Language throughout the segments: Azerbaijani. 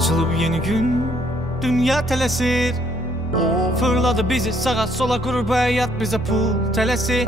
Açılıb yeni gün, dünya tələsir Fırladı bizi sağa sola qurur bu həyat bizə pul tələsi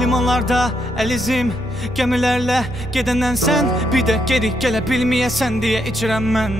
Limanlarda əlizim gəmilərlə gedəndən sən Bir də geri gələ bilməyəsən deyə içirəm mən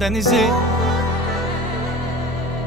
dənizi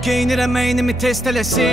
Geyinirəm əynimi tez tələsi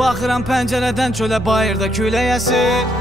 Baxıram pəncərədən çölə bayırda külək əsir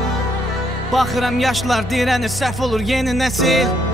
Baxıram yaşlar dirənir səhv olur yeni nəsil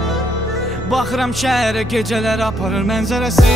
Baxıram şəhərə gecələr aparır mənzərəsi.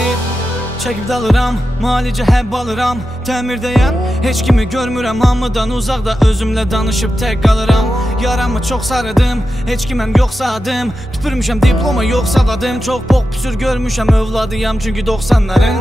Çəkib dalıram, malicə həbb alıram. Təmirdəyəm, heç kimi görmürəm. Hamıdan uzaqda özümlə danışıb tək qalıram. Yaramı çox sarıdım, heç kiməm yoxsa adım Tüpürmüşəm diploma yoxsa vadım Çox boq püsür görmüşəm övladıyam. Çünki 90-ların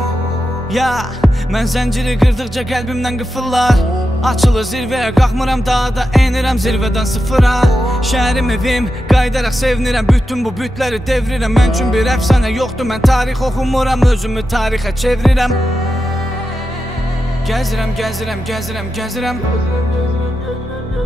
Ya, mən zənciri qırdıqca qəlbimdən qıfıllar Açılır zirvəyə, qalxmıram daha da enirəm zirvədən sıfıra. Şəhərim evim, qaydaraq sevinirəm. Bütün bu bütləri devrirəm Mən üçün bir əfsanə yoxdur, mən tarix oxumuram Özümü tarixə çevirirəm. Gəzirəm, gəzirəm, gəzirəm, gəzirəm.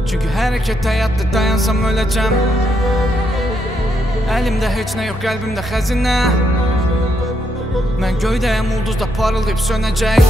Çünki hərəkət həyatdır, dayansam öləcəm. Əlimdə heç nə yox, qəlbimdə xəzinə. Mən göydəyəm, ulduzda parıldayıb sönəcək.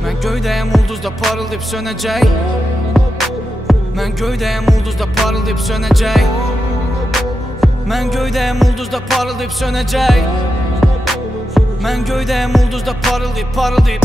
Mən göydəyəm, ulduzda parıldayıb sönəcək Mən göydəyəm, ulduzda parıldayıb sönəcək Mən göydəyəm, ulduzda parıldayıb sönəcək Mən göydəyəm, ulduzda parıldayıb, parıldayıb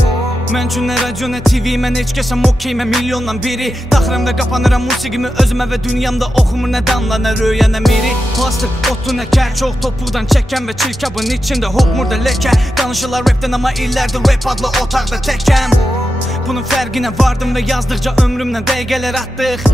Mən üçün nə radio, nə TV, mən heç kəsəm okey, mən milyondan biri. Taxıram və qapanıram musiqimi özümə və dünyamda oxumur nə damla, nə röya, nə miri. Plastır, otlu, nə kər, çox topuqdan çəkən və çirkabın içində hopmur da ləkə Danışırlar rapdən amma illərdir rap adlı otaqda təkəm Bunun fərqinə vardım və yazdıqca ömrümdən dəqiqələr atdıq.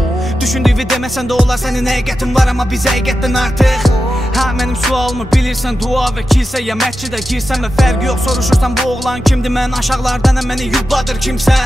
Düşündüyü deməsən də olar sənin həqiqətin var amma biz həqiqətdən artıq. Hə mənim sualımı bilirsən dua və kilsə ya məscidə girsən və fərqi yox soruşursan bu oğlan kimdir? Mən aşağılardan məni yubadır kimsə.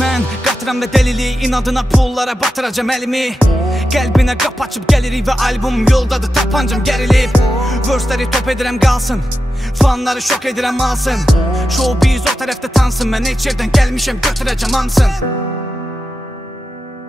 Mən qatıram və deliliyi inadına pullara batıracam əlimi Qəlbinə qap açıb gəlirik və album yoldadır tapancam gərilib Versləri top edirəm qalsın Fanları şok edirəm alsın. Showbiz o tərəfdə tansın. Mən heç yerdən gəlmişəm götürəcəm ansın.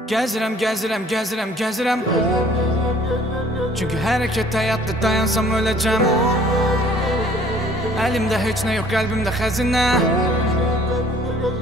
Gəzirəm, gəzirəm, gəzirəm, gəzirəm Çünki hərəkət həyatdır, dayansam öləcəm Əlimdə heç nə yox, qəlbimdə xəzinə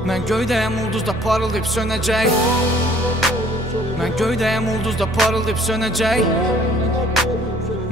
Mən göydəyəm, ulduzda parıldayıb sönəcək göydəyəm, ulduzda parıldayıb sönəcək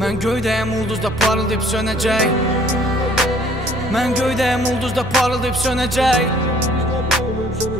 Mən göydəyəm, ulduzda parıldayıb sönəcək Mən göydəyəm, ulduzda parıldayıb sönəcək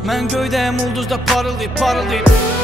Mən göydəyəm, ulduzda parıldayıb, parıldayıb